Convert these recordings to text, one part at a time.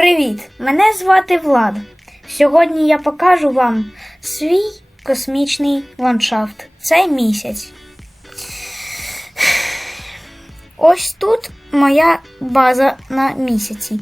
Привіт! Мене звати Влад. Сьогодні я покажу вам свій космічний ландшафт. Це місяць. Ось тут моя база на місяці.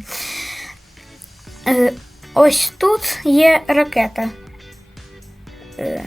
Е, Ось тут є ракета. Е,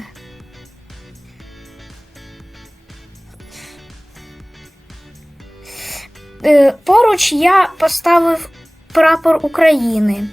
Е, Поруч я поставив прапор України,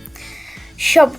щоб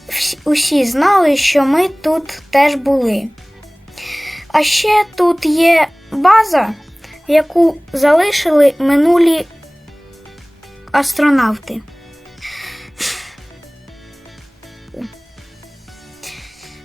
усі знали, що ми тут теж були. А ще тут є база, яку залишили минулі астронавти.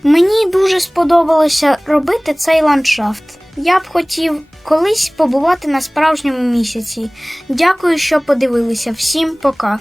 Мені дуже сподобалося робити цей ландшафт. Я б хотів колись побувати на справжньому місяці. Дякую, що подивилися. Всім пока.